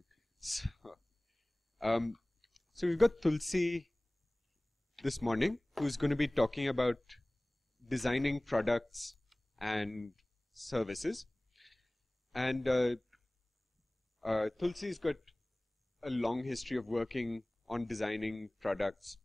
So, um, so we've got Tulsi this morning, who's going to be talking about designing products and services. And uh, uh, Tulsi's got a long history of working on designing products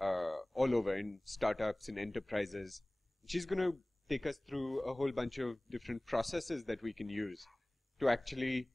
uh, all over in startups and enterprises. She's going to take us through a whole bunch of different processes that we can use to actually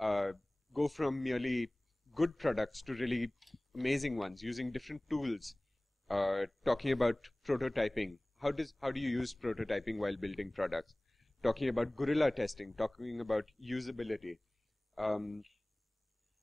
uh, go from merely good products to really amazing ones using different tools. Uh, talking about prototyping. How does how do you use prototyping while building products? Talking about guerrilla testing. Talking about usability. Um,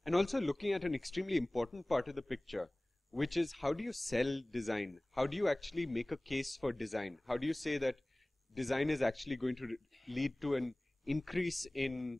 and also looking at an extremely important part of the picture, which is how do you sell design? How do you actually make a case for design? How do you say that design is actually going to lead to an increase in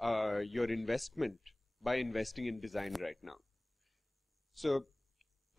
uh, your investment by investing in design right now? So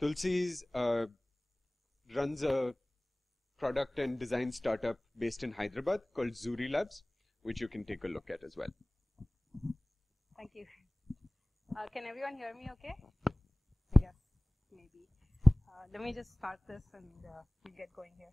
Tulsi's uh, runs a product and design startup based in Hyderabad called Zuri Labs, which you can take a look at as well. Thank you. Uh, can everyone hear me okay? Yes, maybe. Uh, let me just start this and uh, we'll get going here.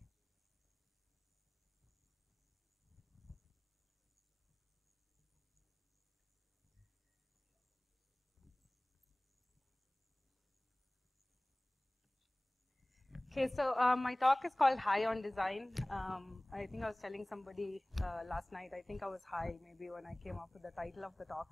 Okay, so uh, my talk is called High on Design. Um, I think I was telling somebody uh, last night, I think I was high maybe when I came up with the title of the talk.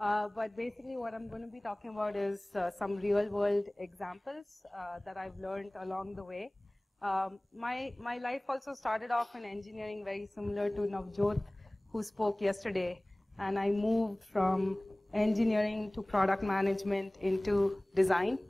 Uh, but basically what I'm going to be talking about is uh, some real world examples uh, that I've learned along the way. Um, my, my life also started off in engineering very similar to Navjot who spoke yesterday. And I moved from engineering to product management into design.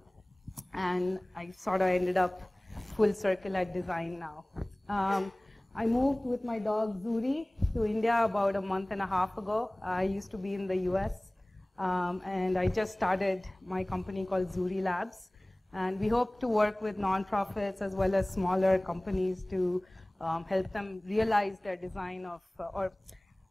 And I sort of ended up full circle at design now. Um, I moved with my dog Zuri to India about a month and a half ago. I used to be in the US, um, and I just started my company called Zuri Labs. And we hope to work with nonprofits as well as smaller companies to um, help them realize their design of, uh, or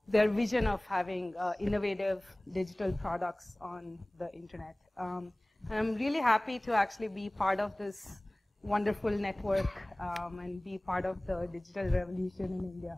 their vision of having uh, innovative digital products on the internet. Um, I'm really happy to actually be part of this wonderful network um, and be part of the digital revolution in India.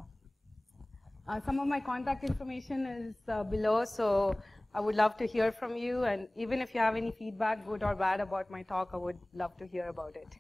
Uh, some of my contact information is uh, below, so I would love to hear from you. And even if you have any feedback, good or bad, about my talk, I would love to hear about it.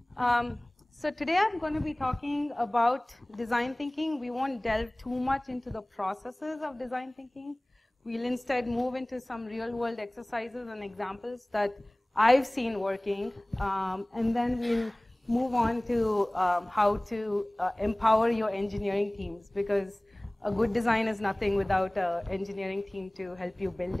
Um, so today I'm going to be talking about design thinking. We won't delve too much into the processes of design thinking. We'll instead move into some real world exercises and examples that I've seen working, um, and then we'll move on to um, how to uh, empower your engineering teams because a good design is nothing without an engineering team to help you build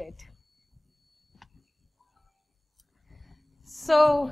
it. So,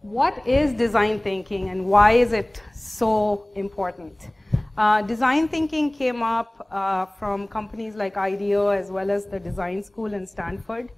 what is design thinking and why is it so important? Uh, design thinking came up uh, from companies like IDEO as well as the design school in Stanford.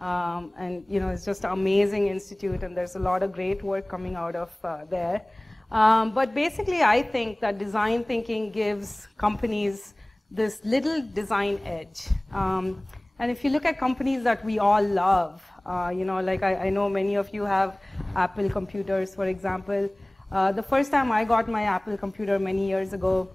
Um, and you know, it's just an amazing institute and there's a lot of great work coming out of uh, there. Um, but basically, I think that design thinking gives companies this little design edge. Um, and if you look at companies that we all love, uh, you know, like I, I, know many of you have Apple computers, for example. Uh, the first time I got my Apple computer many years ago,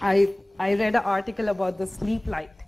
I, I read an article about the sleep light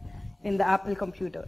in the Apple computer.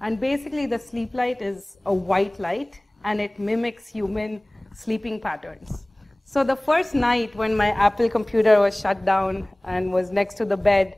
And basically, the sleep light is a white light, and it mimics human sleeping patterns. So the first night when my Apple computer was shut down and was next to the bed,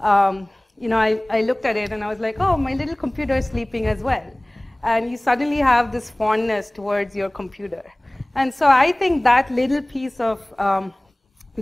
um, you know, I, I looked at it and I was like, oh, my little computer is sleeping as well. And you suddenly have this fondness towards your computer. And so I think that little piece of um,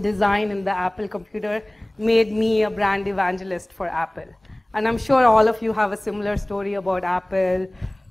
design in the Apple computer made me a brand evangelist for Apple. And I'm sure all of you have a similar story about Apple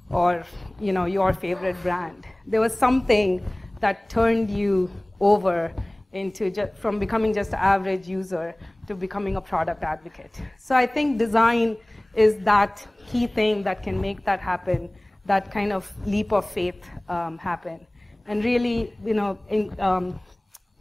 or you know your favorite brand. There was something that turned you over into just, from becoming just an average user to becoming a product advocate. So I think design is that key thing that can make that happen, that kind of leap of faith um, happen, and really, you know, in, um,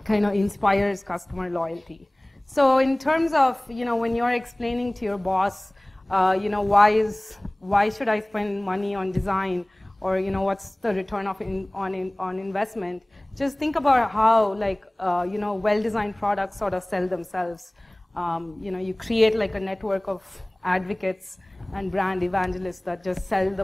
kind of inspires customer loyalty. So in terms of, you know, when you're explaining to your boss, uh, you know, why is, why should I spend money on design? Or, you know, what's the return of in, on, in, on investment? Just think about how, like, uh, you know, well-designed products sort of sell themselves. Um, you know, you create like a network of advocates and brand evangelists that just sell the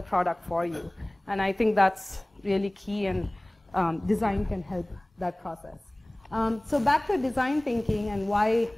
product for you. And I think that's really key and um, design can help that process. Um, so back to design thinking and why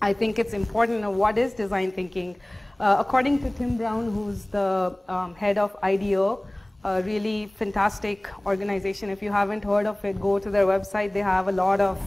I think it's important. Or what is design thinking? Uh, according to Tim Brown, who's the um, head of IDEO, a really fantastic organization. If you haven't heard of it, go to their website. They have a lot of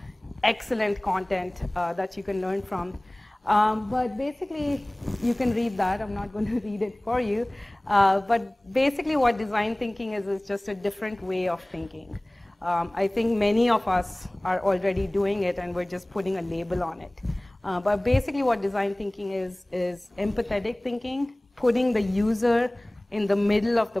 excellent content uh, that you can learn from. Um, but basically, you can read that. I'm not going to read it for you. Uh, but basically, what design thinking is is just a different way of thinking. Um, I think many of us are already doing it, and we're just putting a label on it. Uh, but basically, what design thinking is is empathetic thinking, putting the user in the middle of the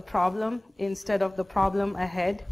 problem instead of the problem ahead.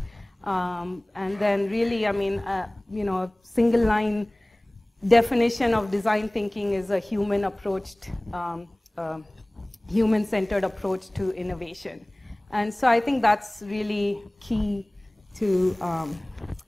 Um, and then, really, I mean, uh, you know, single line definition of design thinking is a human approached, um, uh, human centered approach to innovation. And so I think that's really key to um,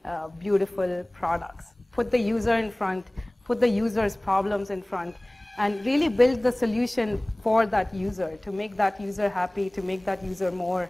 uh, beautiful products. Put the user in front, put the user's problems in front, and really build the solution for that user to make that user happy, to make that user more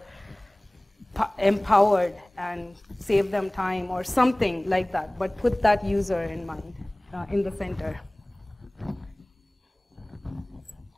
empowered and save them time or something like that, but put that user in mind uh, in the center.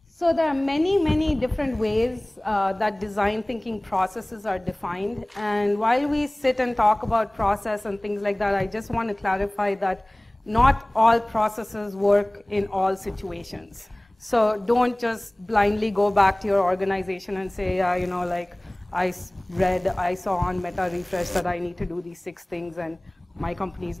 So there are many, many different ways uh, that design thinking processes are defined. And while we sit and talk about process and things like that, I just want to clarify that not all processes work in all situations. So don't just blindly go back to your organization and say, uh, you know, like I read, I saw on Meta Refresh that I need to do these six things and my company is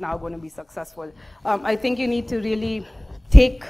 now going to be successful. Um, I think you need to really take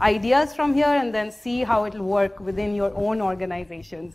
ideas from here and then see how it will work within your own organizations,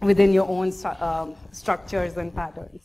within your own um, structures and patterns.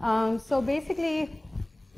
Um, so basically,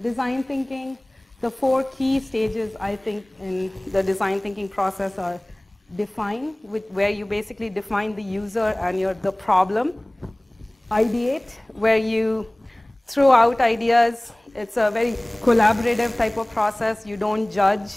design thinking, the four key stages I think in the design thinking process are define, with, where you basically define the user and your, the problem. Ideate, where you throw out ideas it's a very collaborative type of process. You don't judge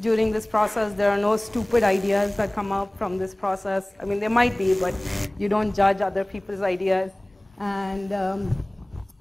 during this process. There are no stupid ideas that come up from this process. I mean, there might be, but you don't judge other people's ideas. And um,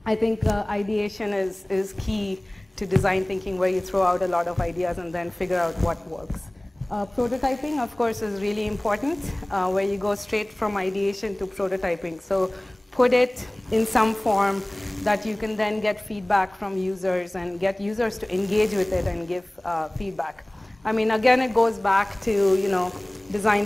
I think uh, ideation is, is key to design thinking where you throw out a lot of ideas and then figure out what works. Uh, prototyping, of course, is really important, uh, where you go straight from ideation to prototyping. So put it in some form that you can then get feedback from users and get users to engage with it and give uh, feedback. I mean, again, it goes back to, you know, design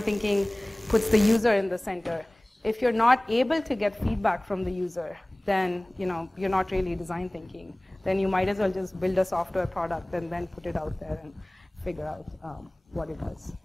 thinking puts the user in the center. If you're not able to get feedback from the user, then, you know, you're not really design thinking. Then you might as well just build a software product and then put it out there and figure out um, what it does.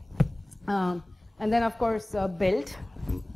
Um, and then, of course, uh, build.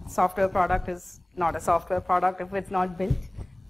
Software product is not a software product if it's not built.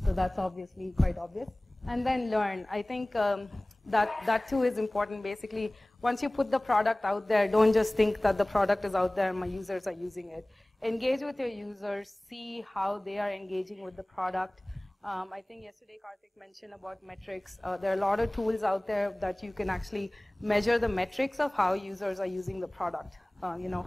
So that's obviously quite obvious. And then learn. I think um, that, that too is important. Basically, once you put the product out there, don't just think that the product is out there and my users are using it. Engage with your users, see how they are engaging with the product. Um, I think yesterday Karthik mentioned about metrics. Uh, there are a lot of tools out there that you can actually measure the metrics of how users are using the product. Uh, you know,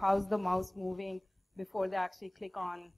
how's the mouse moving before they actually click on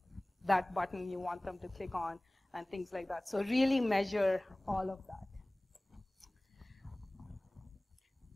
that button you want them to click on and things like that. So really measure all of that.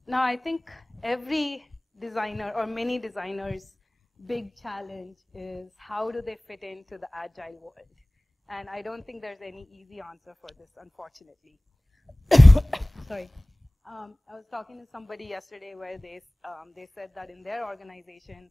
Now I think every designer or many designers big challenge is how do they fit into the agile world? And I don't think there's any easy answer for this, unfortunately. Sorry. Um, I was talking to somebody yesterday where they, um, they said that in their organization,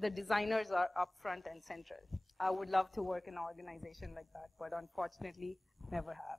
the designers are upfront and central. I would love to work in an organization like that, but unfortunately, never have.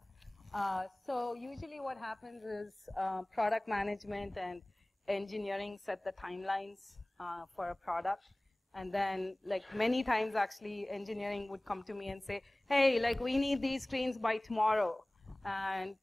Uh, so usually what happens is uh, product management and engineering set the timelines uh, for a product. And then, like many times, actually, engineering would come to me and say, "Hey, like we need these screens by tomorrow," and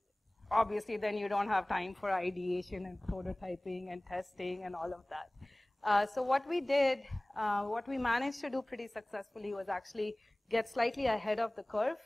obviously then you don't have time for ideation and prototyping and testing and all of that. Uh, so what we did, uh, what we managed to do pretty successfully was actually get slightly ahead of the curve.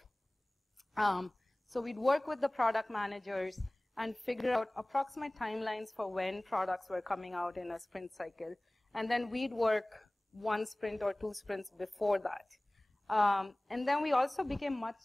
Um, so we'd work with the product managers and figure out approximate timelines for when products were coming out in a sprint cycle. And then we'd work one sprint or two sprints before that. Um, and then we also became much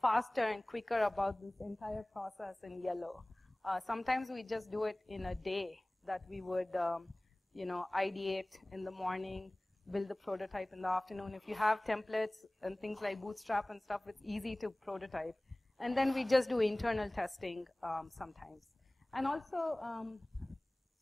faster and quicker about this entire process in yellow. Uh, sometimes we just do it in a day that we would, um, you know, ideate in the morning, build the prototype in the afternoon. If you have templates and things like Bootstrap and stuff, it's easy to prototype. And then we just do internal testing um, sometimes. And also, um,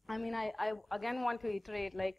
I mean, I, I again want to iterate, like,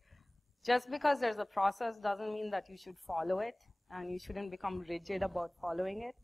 just because there's a process doesn't mean that you should follow it, and you shouldn't become rigid about following it.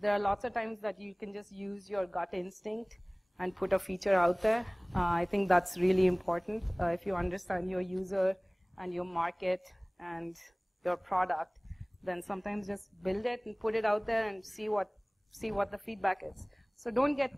There are lots of times that you can just use your gut instinct and put a feature out there. Uh, I think that's really important. Uh, if you understand your user and your market and your product, then sometimes just build it and put it out there and see what see what the feedback is. So don't get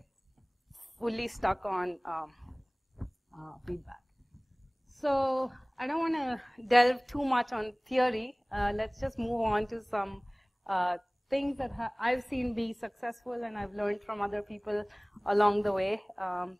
fully stuck on um, uh, feedback. So I don't want to delve too much on theory. Uh, let's just move on to some uh, things that I've seen be successful and I've learned from other people along the way. Um,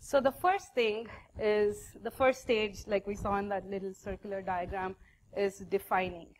so the first thing is, the first stage, like we saw in that little circular diagram, is defining.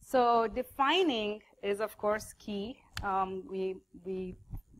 So defining is, of course, key. Um, we, we,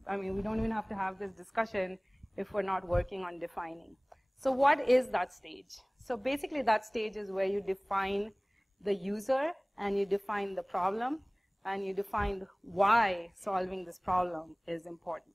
I mean, we don't even have to have this discussion if we're not working on defining. So what is that stage? So basically that stage is where you define the user and you define the problem and you define why solving this problem is important.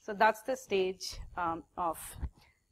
So that's the stage um, of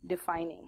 defining.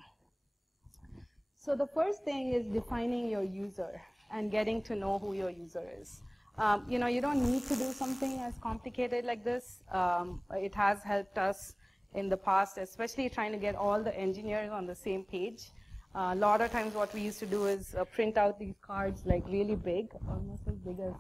So the first thing is defining your user and getting to know who your user is. Um, you know, you don't need to do something as complicated like this. Um, it has helped us in the past, especially trying to get all the engineers on the same page. A lot of times what we used to do is uh, print out these cards like really big, almost as big as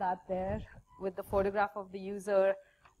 that there, with the photograph of the user,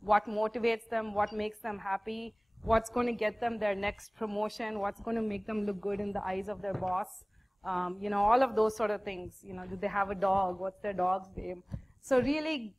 what motivates them, what makes them happy, what's going to get them their next promotion, what's going to make them look good in the eyes of their boss. Um, you know, all of those sort of things. You know, do they have a dog? What's their dog's name? So really,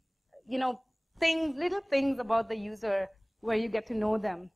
you know, things, little things about the user where you get to know them.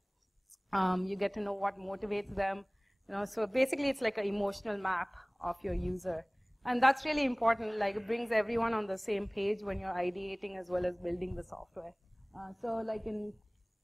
Um, you get to know what motivates them. You know, so basically it's like an emotional map of your user. And that's really important, like it brings everyone on the same page when you're ideating as well as building the software. Uh, so like in,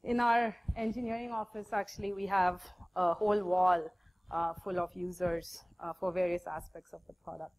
in our engineering office, actually, we have a whole wall uh, full of users uh, for various aspects of the product.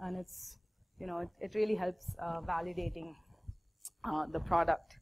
And it's, you know, it, it really helps uh, validating uh, the product.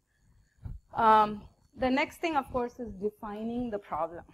Um, the next thing, of course, is defining the problem.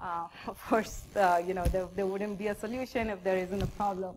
Uh, of course, uh, you know, there, there, wouldn't be a solution if there isn't a problem.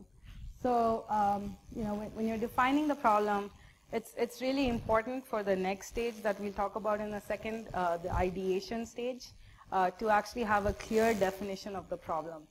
So, um, you know, when, when, you're defining the problem, it's, it's really important for the next stage that we'll talk about in a second, uh, the ideation stage, uh, to actually have a clear definition of the problem.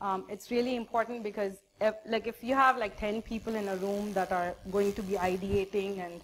Um, it's really important because, if, like, if you have like 10 people in a room that are going to be ideating and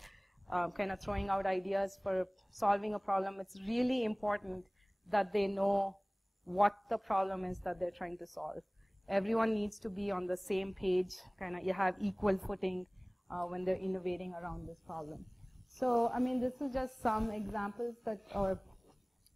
um, kind of throwing out ideas for solving a problem, it's really important that they know what the problem is that they're trying to solve. Everyone needs to be on the same page, kind of you have equal footing uh, when they're innovating around this problem. So, I mean, this is just some examples that, or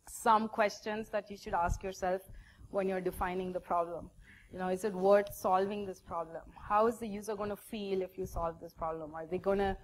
some questions that you should ask yourself when you're defining the problem. You know, is it worth solving this problem? How is the user going to feel if you solve this problem? Are they going to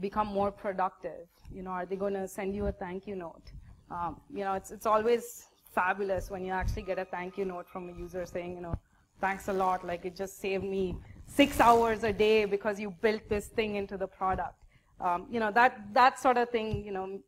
become more productive? You know, are they going to send you a thank you note? Um, you know, it's, it's always fabulous when you actually get a thank you note from a user saying, you know, thanks a lot, like it just saved me six hours a day because you built this thing into the product. Um, you know, that, that sort of thing, you know,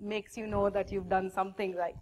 makes you know that you've done something right.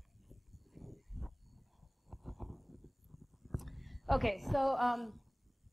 Okay, so um,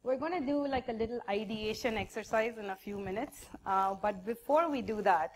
we're going to do like a little ideation exercise in a few minutes. Uh, but before we do that,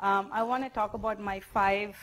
um, I want to talk about my five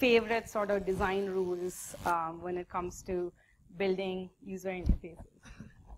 favorite sort of design rules um, when it comes to building user interfaces.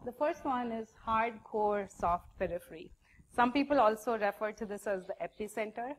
The first one is hardcore soft periphery. Some people also refer to this as the epicenter.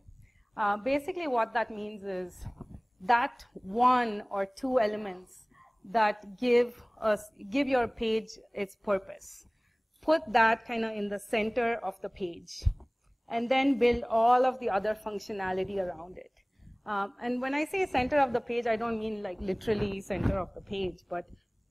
Uh, basically what that means is that one or two elements that give us, give your page its purpose. Put that kind of in the center of the page and then build all of the other functionality around it. Um, and when I say center of the page, I don't mean like literally center of the page, but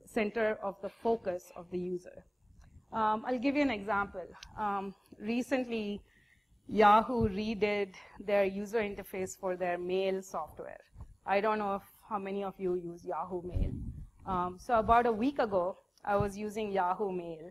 center of the focus of the user. Um, I'll give you an example. Um, recently, Yahoo redid their user interface for their mail software. I don't know if, how many of you use Yahoo Mail. Um, so about a week ago, I was using Yahoo Mail,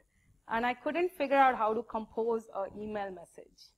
and I couldn't figure out how to compose an email message.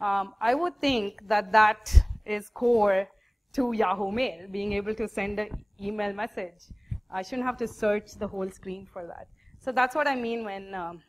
Um, I would think that that is core to Yahoo Mail, being able to send an email message. I shouldn't have to search the whole screen for that. So that's what I mean when um,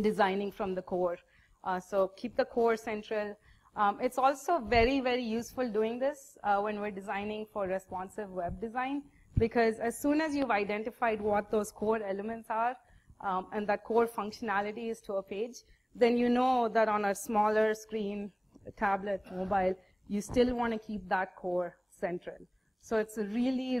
designing from the core. Uh, so keep the core central. Um, it's also very, very useful doing this uh, when we're designing for responsive web design because as soon as you've identified what those core elements are um, and that core functionality is to a page, then you know that on a smaller screen, tablet, mobile, you still want to keep that core central. So it's a really,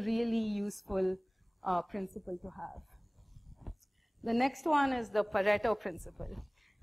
really useful uh, principle to have. The next one is the Pareto principle.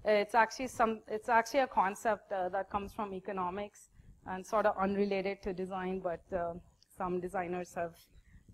It's actually some. It's actually a concept uh, that comes from economics and sort of unrelated to design, but uh, some designers have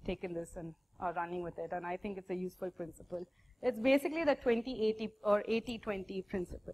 taken this and are running with it, and I think it's a useful principle. It's basically the 20-80 or 80-20 principle.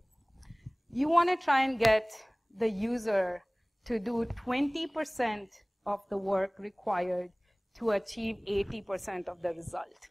You want to try and get the user to do 20% of the work required to achieve 80% of the result.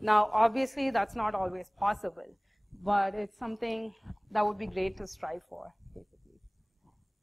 Now, obviously, that's not always possible but it's something that would be great to strive for, basically.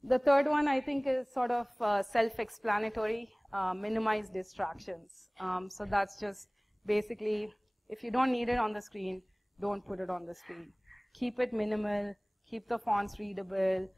The third one, I think, is sort of uh, self-explanatory, uh, minimize distractions. Um, so that's just basically, if you don't need it on the screen, don't put it on the screen. Keep it minimal, keep the fonts readable,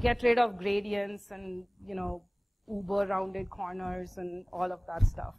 get rid of gradients and, you know, uber rounded corners and all of that stuff.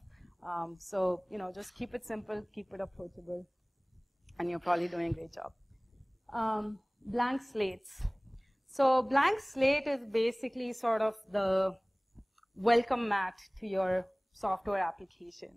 Um, so, you know, just keep it simple, keep it approachable and you're probably doing a great job. Um, blank slates. So blank slate is basically sort of the welcome mat to your software application.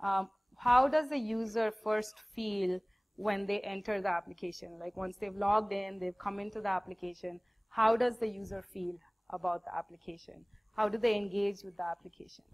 Um, how does the user first feel when they enter the application? Like once they've logged in, they've come into the application, how does the user feel about the application? How do they engage with the application?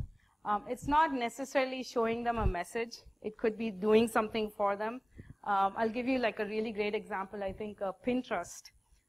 Um, it's not necessarily showing them a message. It could be doing something for them. Um, I'll give you like a really great example. I think uh, Pinterest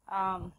um,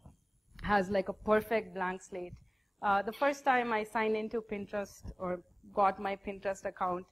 has like a perfect blank slate. Uh, the first time I signed into Pinterest or got my Pinterest account,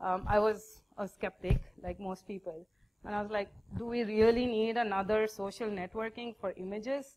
um, I was a skeptic, like most people. And I was like, do we really need another social networking for images?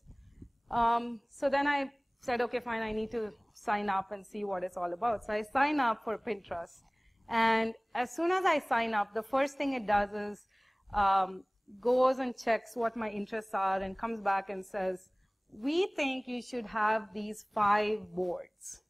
Um, so then I said, okay, fine, I need to sign up and see what it's all about. So I sign up for Pinterest. And as soon as I sign up, the first thing it does is um, goes and checks what my interests are and comes back and says, we think you should have these five boards.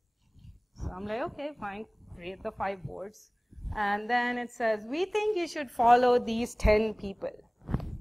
So I'm like, okay, fine, create the five boards. And then it says, we think you should follow these 10 people.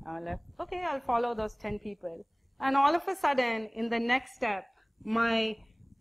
I'm like, okay, I'll follow those 10 people. And all of a sudden, in the next step, my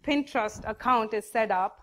Pinterest account is set up.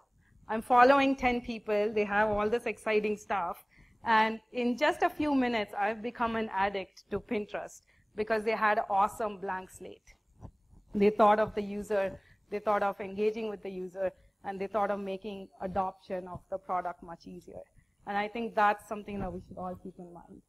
I'm following 10 people. They have all this exciting stuff. And in just a few minutes, I've become an addict to Pinterest because they had an awesome blank slate. They thought of the user, they thought of engaging with the user, and they thought of making adoption of the product much easier. And I think that's something that we should all keep in mind.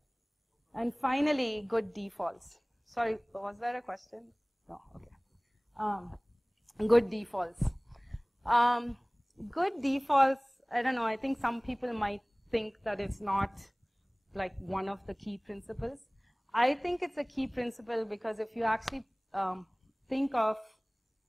And finally, good defaults. Sorry, was there a question? No, okay. Um, good defaults. Um, good defaults, I don't know, I think some people might think that it's not like one of the key principles. I think it's a key principle because if you actually um, think of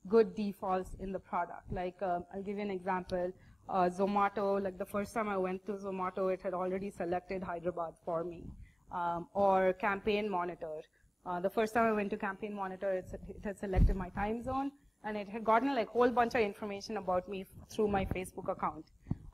good defaults in the product, like uh, I'll give you an example. Uh, Zomato, like the first time I went to Zomato, it had already selected Hyderabad for me. Um, or Campaign Monitor. Uh, the first time I went to Campaign Monitor, it, it had selected my time zone, and it had gotten like a whole bunch of information about me through my Facebook account.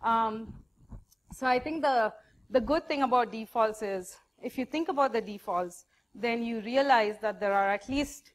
Um, so I think the, the good thing about defaults is if you think about the defaults, then you realize that there are at least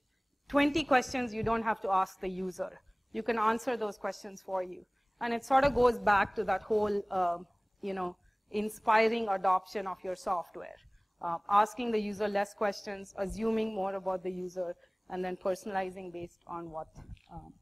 20 questions you don't have to ask the user. you can answer those questions for you. And it sort of goes back to that whole, uh, you know, inspiring adoption of your software. Uh, asking the user less questions, assuming more about the user, and then personalizing based on what, um,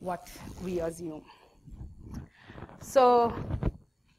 what we assume. So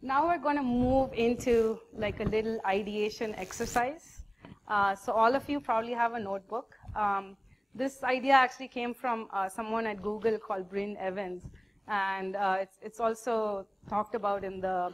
now we're going to move into like a little ideation exercise. Uh, so all of you probably have a notebook. Um, this idea actually came from uh, someone at Google called Brynn Evans, and uh, it's, it's also talked about in the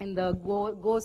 in the Go, Go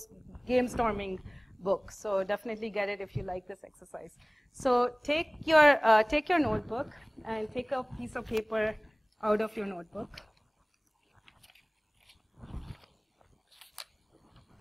Gamestorming book. So definitely get it if you like this exercise. So take your uh, take your notebook and take a piece of paper out of your notebook.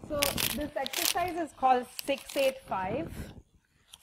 So this exercise is called 685,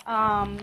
um,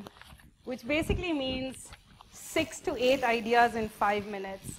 which basically means six to eight ideas in five minutes.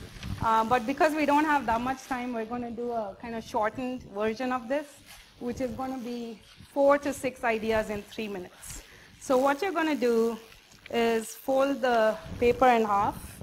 Uh, but because we don't have that much time, we're going to do a kind of shortened version of this, which is going to be four to six ideas in three minutes. So what you're going to do is fold the paper in half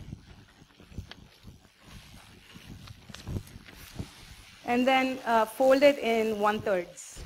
and then uh, fold it in one thirds.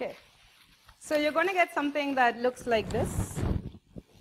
Okay, so you're going to get something that looks like this.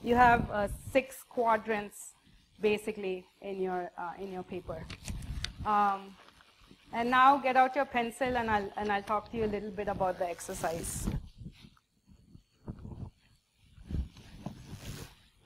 You have uh, six quadrants basically in your uh, in your paper. Um, and now get out your pencil and I'll and I'll talk to you a little bit about the exercise.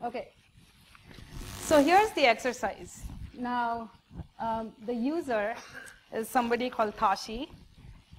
Okay. So here's the exercise. Now, um, the user is somebody called Tashi,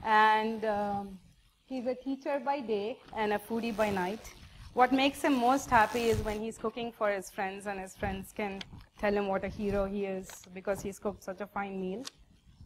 and um, he's a teacher by day and a foodie by night. What makes him most happy is when he's cooking for his friends, and his friends can tell him what a hero he is because he's cooked such a fine meal.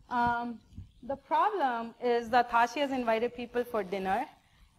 Um, the problem is that Tashi has invited people for dinner,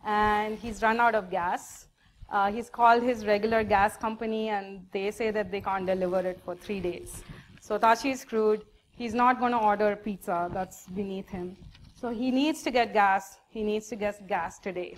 and he's run out of gas. Uh, he's called his regular gas company and they say that they can't deliver it for three days. So Tashi is screwed. He's not going to order pizza. That's beneath him. So he needs to get gas. He needs to get gas today.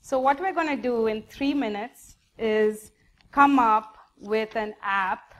So what we're going to do in three minutes is come up with an app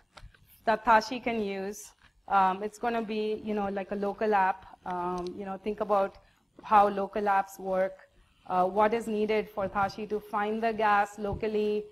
that Tashi can use. Um, it's going to be, you know, like a local app. Um, you know, think about how local apps work uh, what is needed for Tashi to find the gas locally,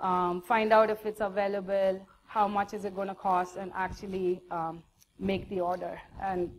um, find out if it's available, how much is it going to cost, and actually um, make the order and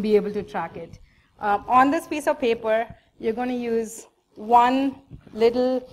be able to track it. Um, on this piece of paper, you're going to use one little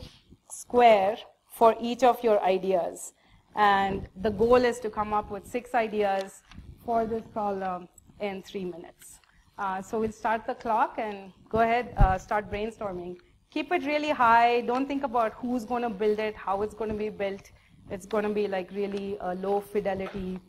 square for each of your ideas. And the goal is to come up with six ideas for this problem in three minutes. Uh, so we'll start the clock and go ahead, uh, start brainstorming. Keep it really high. Don't think about who's going to build it, how it's going to be built. It's going to be like really a low fidelity,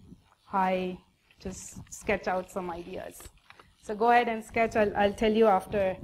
high, just sketch out some ideas. So go ahead and sketch. I'll, I'll tell you after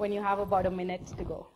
when you have about a minute to go.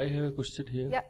I have a question here. Yeah.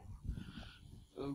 Uh,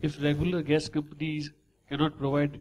if regular gas companies cannot provide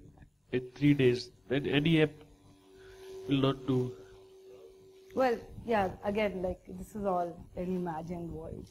in three days, then any app will not do. Well, yeah, again, like this is all an imagined world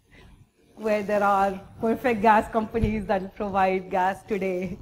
where there are perfect gas companies that provide gas today.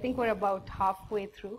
Think we're about halfway through.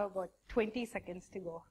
Have about 20 seconds to go.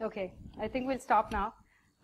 Okay, I think we'll stop now.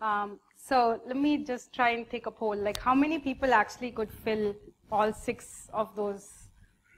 Um, so let me just try and take a poll. Like, how many people actually could fill all six of those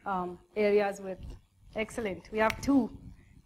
um, areas with? Excellent. We have two.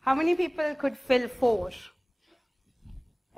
How many people could fill four?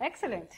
Excellent.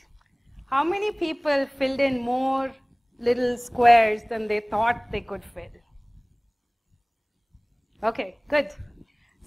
How many people filled in more little squares than they thought they could fill? Okay, good.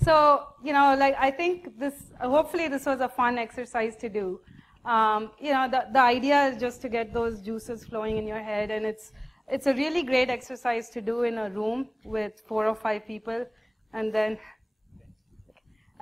So, you know, like I think this, hopefully this was a fun exercise to do. Um, you know, the, the idea is just to get those juices flowing in your head and it's, it's a really great exercise to do in a room with four or five people and then,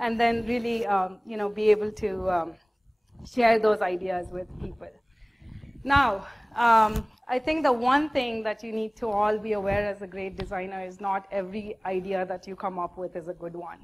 and then really, um, you know, be able to um, share those ideas with people. Now, um, I think the one thing that you need to all be aware as a great designer is not every idea that you come up with is a good one.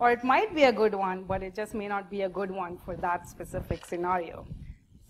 Or it might be a good one, but it just may not be a good one for that specific scenario.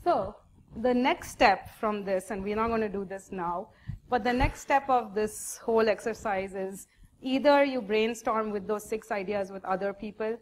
So the next step from this, and we're not going to do this now, but the next step of this whole exercise is either you brainstorm with those six ideas with other people,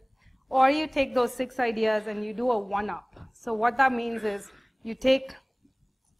or you take those six ideas and you do a one-up. So what that means is you take,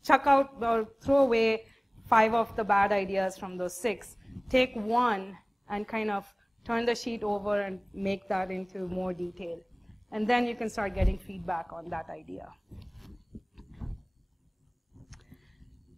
chuck out or throw away five of the bad ideas from those six, take one and kind of turn the sheet over and make that into more detail. And then you can start getting feedback on that idea.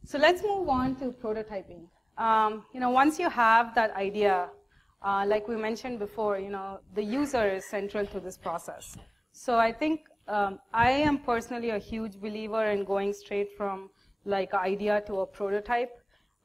So let's move on to prototyping. Um, you know, once you have that idea, uh, like we mentioned before, you know, the user is central to this process. So I think um, I am personally a huge believer in going straight from like idea to a prototype.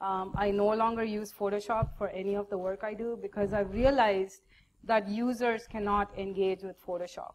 Um, I no longer use Photoshop for any of the work I do because I've realized that users cannot engage with Photoshop.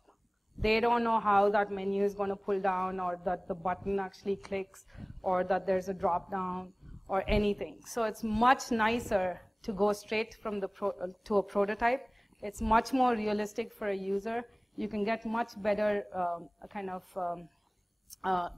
They don't know how that menu is going to pull down or that the button actually clicks or that there's a drop down or anything. So it's much nicer to go straight from the pro, uh, to a prototype. It's much more realistic for a user. You can get much better um, kind of um, uh,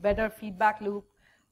better feedback loop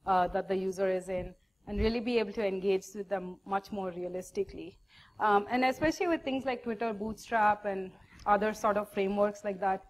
uh, that the user is in and really be able to engage with them much more realistically. Um, and especially with things like Twitter Bootstrap and other sort of frameworks like that,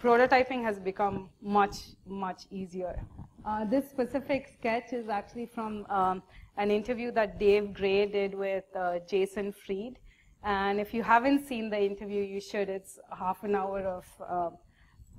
prototyping has become much, much easier. Uh, this specific sketch is actually from um, an interview that Dave Gray did with uh, Jason Fried. And if you haven't seen the interview, you should. It's half an hour of uh,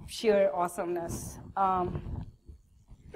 sheer awesomeness. Um,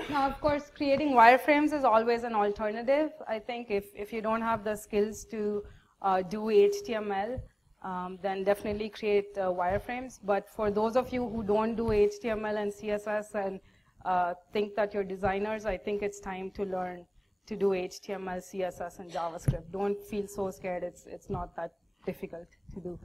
now, of course, creating wireframes is always an alternative. I think if, if you don't have the skills to uh, do HTML, um, then definitely create uh, wireframes. But for those of you who don't do HTML and CSS and uh, think that you're designers, I think it's time to learn to do HTML, CSS, and JavaScript. Don't feel so scared. It's, it's not that difficult to do.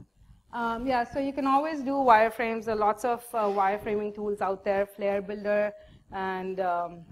Um, yeah, so you can always do wireframes. There are lots of uh, wireframing tools out there, FlairBuilder, and um,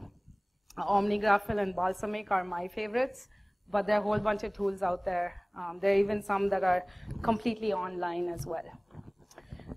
OmniGraffle and Balsamiq are my favorites, but there are a whole bunch of tools out there. Um, there are even some that are completely online as well.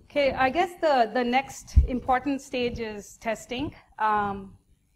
Okay, I guess the, the next important stage is testing. Um,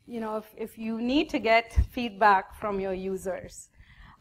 you know, if, if you need to get feedback from your users.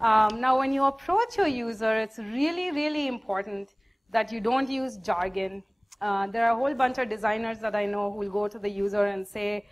Um, now, when you approach your user, it's really, really important that you don't use jargon. Uh, there are a whole bunch of designers that I know who will go to the user and say,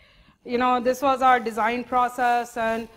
you know, this was our design process and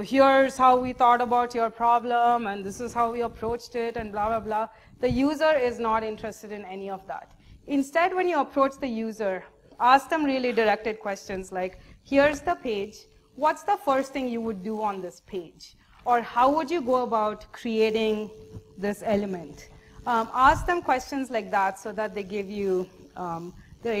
here's how we thought about your problem and this is how we approached it and blah, blah, blah. The user is not interested in any of that. Instead, when you approach the user, ask them really directed questions like, here's the page, what's the first thing you would do on this page? Or how would you go about creating this element? Um, ask them questions like that so that they give you, um, they're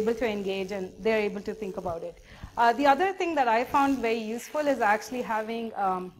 able to engage and they're able to think about it. Uh, the other thing that I found very useful is actually having um,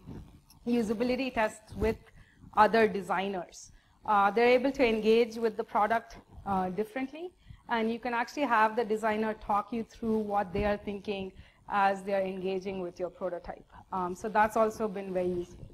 usability tests with other designers. Uh, they're able to engage with the product uh, differently, and you can actually have the designer talk you through what they are thinking as they're engaging with your prototype. Um, so that's also been very useful.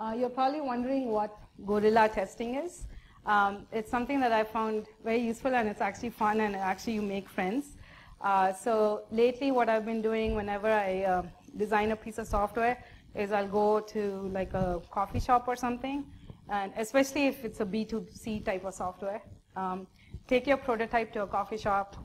Uh, you're probably wondering what guerilla testing is. Um, it's something that I found very useful and it's actually fun and actually you make friends. Uh, so lately what I've been doing whenever I uh, design a piece of software is I'll go to like a coffee shop or something, and especially if it's a B2C type of software. Um, take your prototype to a coffee shop,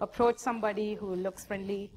approach somebody who looks friendly,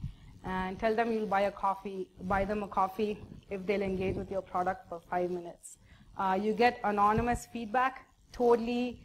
and tell them you'll buy a coffee, buy them a coffee if they'll engage with your product for five minutes. Uh, you get anonymous feedback, totally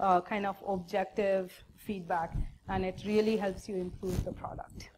uh, kind of objective feedback, and it really helps you improve the product.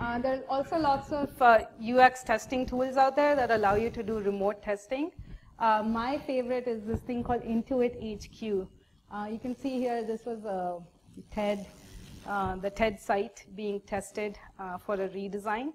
Uh, there are also lots of uh, UX testing tools out there that allow you to do remote testing. Uh, my favorite is this thing called Intuit HQ. Uh, you can see here this was a TED, uh, the TED site being tested uh, for a redesign.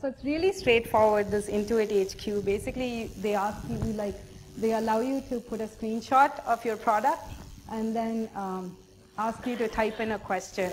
so it's really straightforward, this Intuit HQ. Basically, they ask you, like, they allow you to put a screenshot of your product and then um, ask you to type in a question.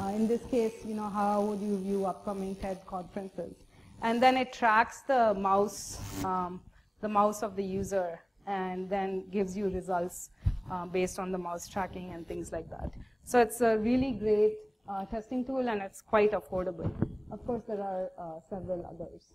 Uh, in this case, you know, how would you view upcoming TED conferences? And then it tracks the mouse, um, the mouse of the user, and then gives you results uh, based on the mouse tracking and things like that. So it's a really great uh, testing tool, and it's quite affordable. Of course, there are uh, several others.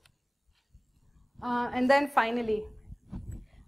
Uh, and then finally,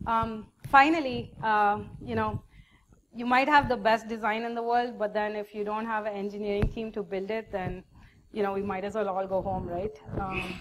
um, finally, uh, you know, you might have the best design in the world, but then if you don't have an engineering team to build it, then you know we might as well all go home, right? Um,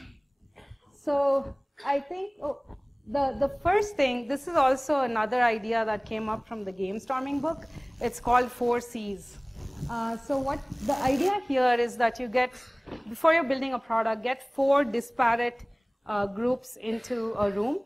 so I think oh, the the first thing. This is also another idea that came up from the Gamestorming book. It's called four C's. Uh, so what the idea here is that you get before you're building a product, get four disparate uh, groups into a room.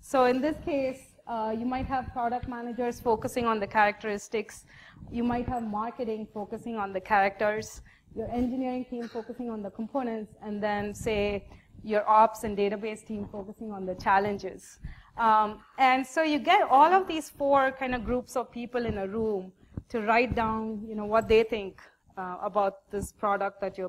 So in this case, uh, you might have product managers focusing on the characteristics. You might have marketing focusing on the characters, your engineering team focusing on the components, and then say your ops and database team focusing on the challenges. Um, and so you get all of these four kind of groups of people in a room to write down, you know, what they think uh, about this product that you're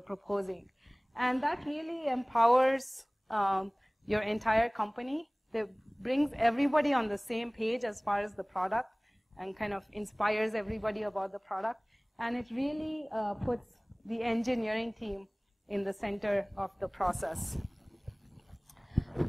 proposing. And that really empowers um, your entire company. It brings everybody on the same page as far as the product and kind of inspires everybody about the product. And it really uh, puts the engineering team in the center of the process.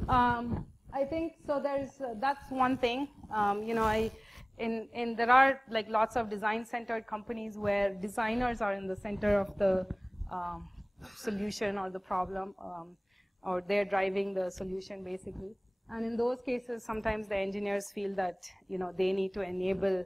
Um, I think so. There's uh, that's one thing. Um, you know, I in in there are like lots of design-centered companies where designers are in the center of the um, solution or the problem, um, or they're driving the solution basically. And in those cases, sometimes the engineers feel that you know they need to enable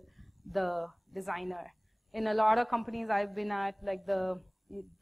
the designer. In a lot of companies I've been at, like the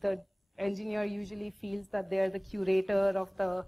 the engineer usually feels that they're the curator of the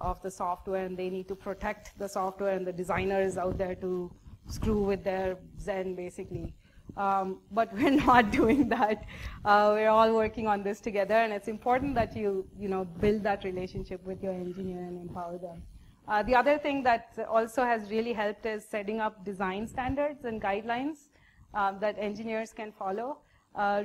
of the software and they need to protect the software and the designer is out there to screw with their zen basically. Um, but we're not doing that. Uh, we're all working on this together and it's important that you, you know, build that relationship with your engineer and empower them. Uh, the other thing that also has really helped is setting up design standards and guidelines um, that engineers can follow. Uh,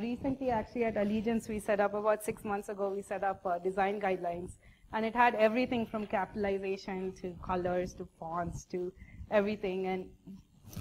recently, actually, at Allegiance, we set up about six months ago, we set up uh, design guidelines. And it had everything from capitalization to colors to fonts to everything. And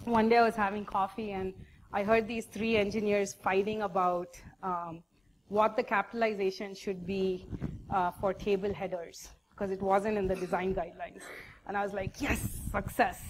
one day I was having coffee and I heard these three engineers fighting about um, what the capitalization should be uh, for table headers because it wasn't in the design guidelines. And I was like, yes, success.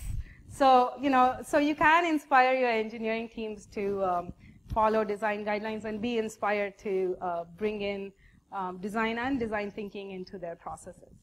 So, you know, so you can inspire your engineering teams to um, follow design guidelines and be inspired to uh, bring in um, design and design thinking into their processes.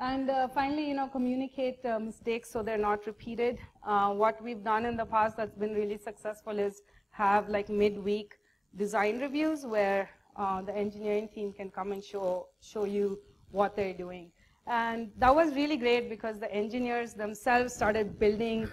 And uh, finally, you know, communicate uh, mistakes so they're not repeated. Uh, what we've done in the past that's been really successful is have like midweek design reviews where uh, the engineering team can come and show show you what they're doing. And that was really great because the engineers themselves started building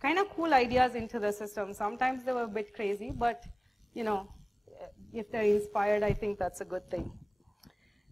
kind of cool ideas into the system. Sometimes they were a bit crazy, but you know, if they're inspired, I think that's a good thing.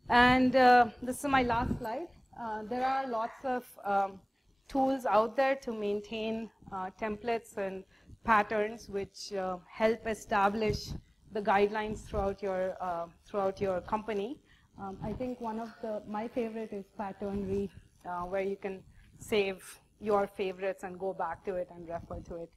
And uh, this is my last slide. Uh, there are lots of um, tools out there to maintain uh, templates and patterns which uh, help establish the guidelines throughout your uh, throughout your company. Um, I think one of the, my favorite is Patternry, uh, where you can save your favorites and go back to it and refer to it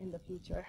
in the future.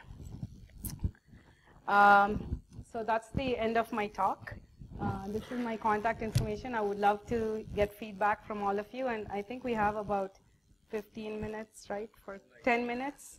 Um, so that's the end of my talk. Uh, this is my contact information. I would love to get feedback from all of you, and I think we have about 15 minutes, right, for 10 minutes?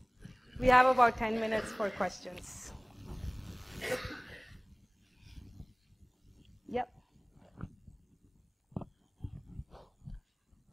We have about 10 minutes for questions. Yep.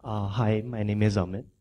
Uh, hi, my name is Amit.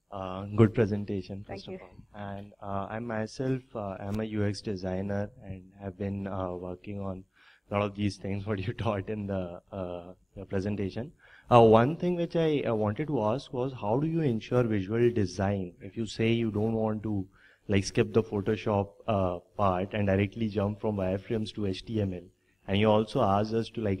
Uh, good presentation, Thank first you. of all. And uh, I myself, uh, am a UX designer and have been uh, working on a lot of these things what you taught in the, uh, the presentation. Uh, one thing which I uh, wanted to ask was how do you ensure visual design? If you say you don't want to like skip the Photoshop uh, part and directly jump from wireframes to HTML, and you also asked us to like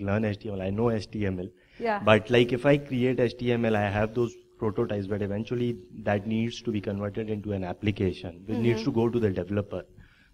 learn HTML. I know HTML, Yeah. but like if I create HTML, I have those prototypes, but eventually that needs to be converted into an application, which needs to go to the developer.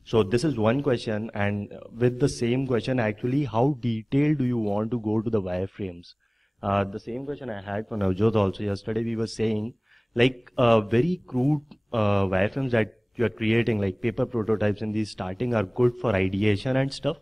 So this is one question, and with the same question, actually, how detailed do you want to go to the wireframes? Uh, the same question I had for Navjot also yesterday. We were saying, like, uh, very crude uh, wireframes that you are creating, like paper prototypes in these starting, are good for ideation and stuff.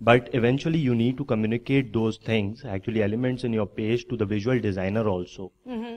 But eventually, you need to communicate those things, actually elements in your page, to the visual designer also.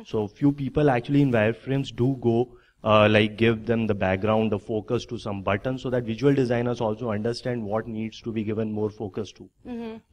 So few people actually in wireframes do go uh, like give them the background, the focus to some buttons, so that visual designers also understand what needs to be given more focus to.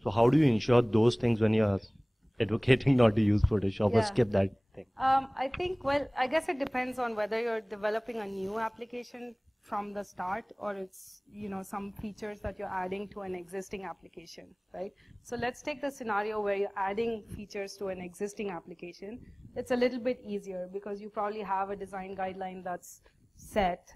So how do you ensure those things when you're advocating not to use Photoshop or skip that thing? Um, I think, well, I guess it depends on whether you're developing a new application from the start or it's, you know, some features that you're adding to an existing application, right? So let's take the scenario where you're adding features to an existing application. It's a little bit easier because you probably have a design guideline that's set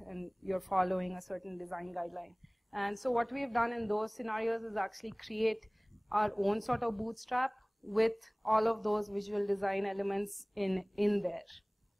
and you're following a certain design guideline. And so what we've done in those scenarios is actually create our own sort of bootstrap with all of those visual design elements in, in there.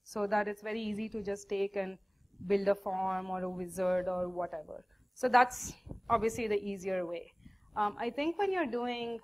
So that it's very easy to just take and build a form or a wizard or whatever. So that's obviously the easier way. Um, I think when you're doing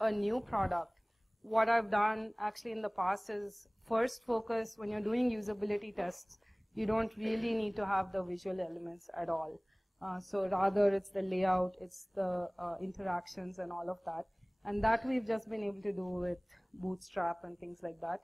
a new product, what I've done actually in the past is first focus when you're doing usability tests, you don't really need to have the visual elements at all. Uh, so rather it's the layout, it's the uh, interactions and all of that. And that we've just been able to do with Bootstrap and things like that.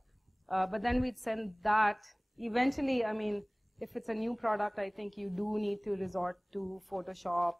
Uh, but then we'd send that eventually, I mean, if it's a new product, I think you do need to resort to Photoshop.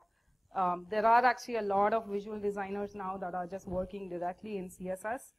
Um, there are actually a lot of visual designers now that are just working directly in CSS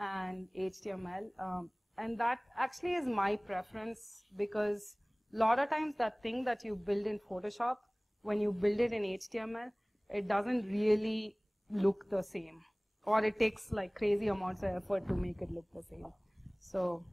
and HTML. Um, and that actually is my preference because a lot of times that thing that you build in Photoshop, when you build it in HTML, it doesn't really look the same. Or it takes like crazy amounts of effort to make it look the same. So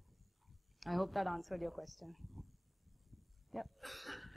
I hope that answered your question. Yep.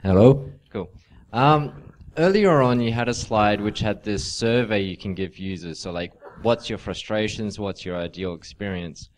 Hello. Cool. Um, earlier on, you had a slide which had this survey you can give users. So, like, what's your frustrations? What's your ideal experience?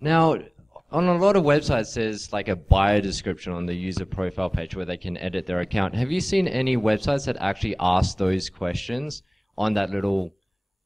Now, on a lot of websites, there's like a bio description on the user profile page where they can edit their account. Have you seen any websites that actually ask those questions on that little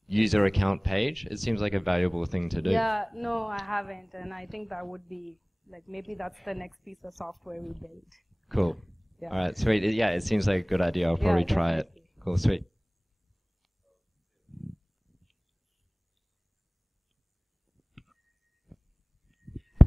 user account page? It seems like a valuable thing to do. Yeah, no, I haven't, and I think that would be like maybe that's the next piece of software we build. Cool. Yeah. All right, sweet. Yeah, it seems like a good idea. I'll probably try it. Cool, sweet.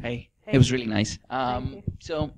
Hey, Hey. it was really nice. Thank Um, you. so,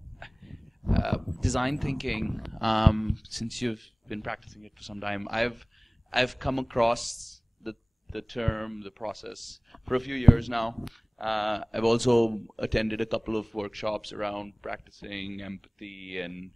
uh, design thinking. Um, since you've been practicing it for some time, I've I've come across the the term, the process for a few years now. Uh, I've also attended a couple of workshops around practicing empathy and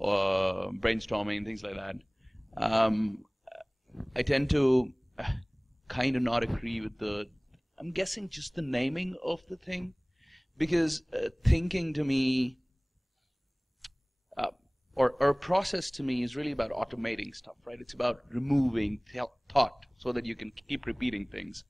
uh, brainstorming things like that. Um, I tend to kind of not agree with the. I'm guessing just the naming of the thing because uh, thinking to me uh, or, or process to me is really about automating stuff right it's about removing th- thought so that you can keep repeating things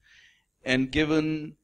and given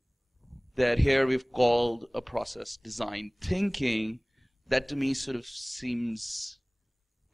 that here we've called a process design thinking that to me sort of seems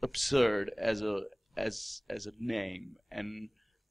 absurd as a as as a name and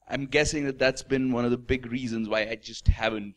i'm guessing that that's been one of the big reasons why i just haven't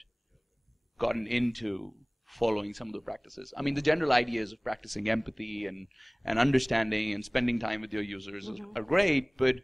gotten into following some of the practices. I mean, the general ideas of practicing empathy and, and understanding and spending time with your users is, mm-hmm. are great, but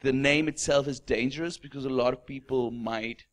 the name itself is dangerous because a lot of people might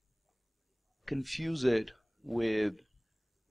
confuse it with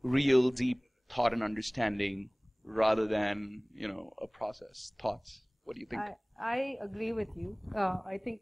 real deep thought and understanding rather than you know a process thoughts what do you think I, I agree with you. Uh, I think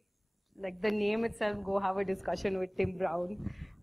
like the name itself, go have a discussion with Tim Brown.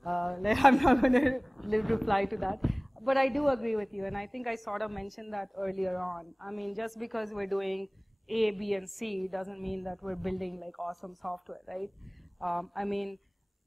Uh, like, I'm not going to reply to that. But I do agree with you, and I think I sort of mentioned that earlier on. I mean, just because we're doing A, B, and C doesn't mean that we're building like awesome software, right? Um, I mean,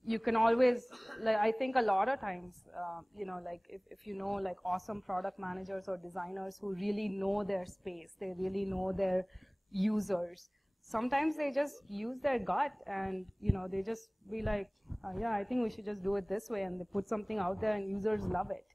you can always, like, I think a lot of times, uh, you know, like if, if you know like awesome product managers or designers who really know their space, they really know their users, sometimes they just use their gut and you know they just be like uh, yeah i think we should just do it this way and they put something out there and users love it.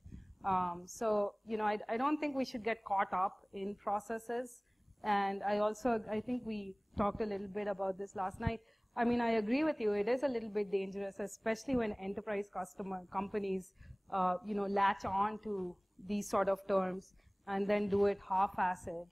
Um, so you know I, I don't think we should get caught up in processes. And i also i think we talked a little bit about this last night i mean i agree with you. It is a little bit dangerous especially when enterprise customer companies uh, you know latch on to these sort of terms and then do it half-assed.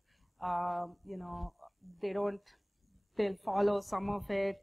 Um, you know they don't they'll follow some of it,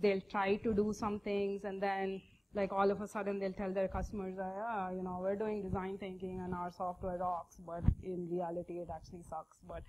they'll try to do some things, and then like all of a sudden they'll tell their customers, yeah, you know, we're doing design thinking and our software rocks, but in reality it actually sucks. But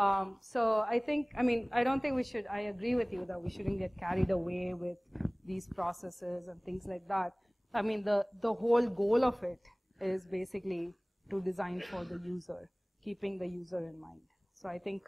um, so I think, I mean, I don't think we should. I agree with you that we shouldn't get carried away with these processes and things like that. I mean, the the whole goal of it is basically to design for the user, keeping the user in mind. So I think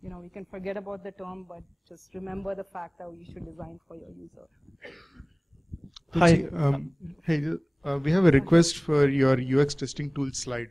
you know, we can forget about the term, but just remember the fact that you should design for your user. Hi. Um, hey, uh, we have a request for your UX testing tool slide.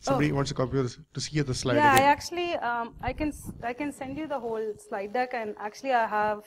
Somebody Oh. wants a copy of this, to see the slide. Yeah, I actually, um, I can s- I can send you the whole slide deck, and actually I have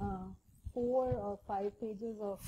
uh, four or five pages of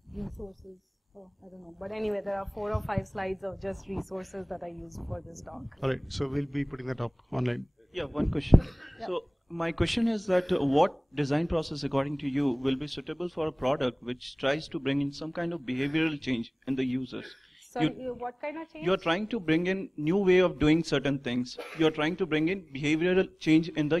resources. Oh, I don't know, but anyway, there are four or five slides of just resources that I use for this talk. All right. So we'll be putting that up online. Yeah, one question. So my question is that uh, what design process, according to you, will be suitable for a product which tries to bring in some kind of behavioral change in the users? So, You- what kind of change? You're trying to bring in new way of doing certain things. You're trying to bring in behavioral change in the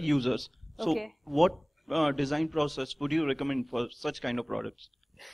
users. So Okay. what uh, design process would you recommend for such kind of products?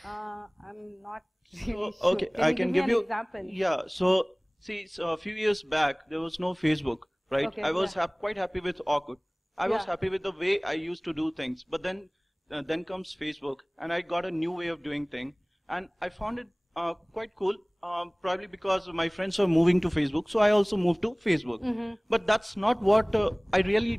Uh, I'm not really sure. okay, I can give, give you. example. Yeah. So see, so a few years back there was no Facebook, right? Okay, I was yeah. hap- quite happy with Orkut. I was Yeah. happy with the way I used to do things. But then, uh, then comes Facebook, and I got a new way of doing thing, and I found it uh, quite cool. Um, probably because my friends were moving to Facebook, so I also moved to Facebook. Mm-hmm. But that's not what uh, I really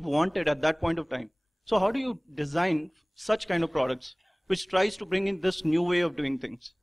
wanted at that point of time. So how do you design such kind of products which tries to bring in this new way of doing things?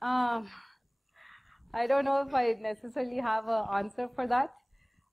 Um, I don't know if I necessarily have an answer for that.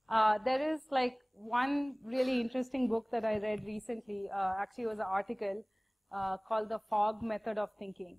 Uh, there is like one really interesting book that I read recently. Uh, actually, was an article uh, called "The Fogg Method of Thinking,"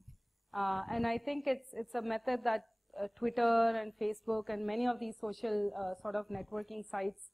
uh, and I think it's it's a method that uh, Twitter and Facebook and many of these social uh, sort of networking sites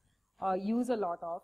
use a lot of.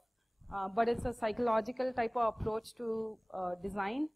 But it's a psychological type of approach to design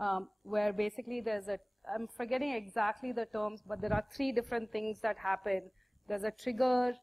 um, where basically there's a, I'm forgetting exactly the terms, but there are three different things that happen. There's a trigger,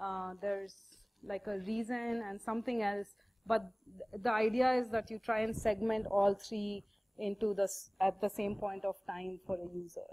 uh, there's like a reason and something else, but th- the idea is that you try and segment all three into this at the same point of time for a user.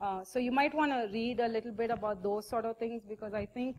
Uh, so you might want to read a little bit about those sort of things because I think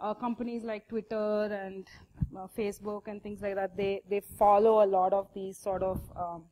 uh, companies like Twitter and uh, Facebook and things like that, they, they follow a lot of these sort of um,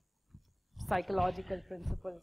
psychological principles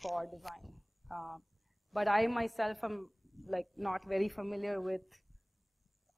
for design. Uh, but I myself am like not very familiar with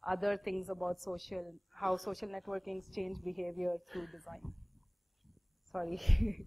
other things about social, how social networkings change behavior through design. Sorry.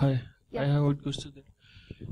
Hi, Yeah. I have one question. There.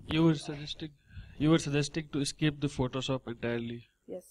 You were suggesting you were suggesting to escape the Photoshop entirely. yes.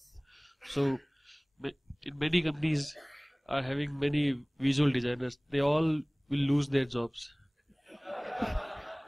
So, in many companies are having many visual designers. They all will lose their jobs.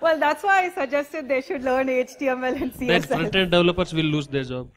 Well, that's why I suggested they should learn HTML and CSS. Then front-end developers will lose their job.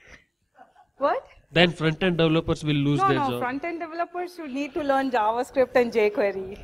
What? Then front-end developers will lose No, their no, job. No, front-end developers should need to learn JavaScript and jQuery.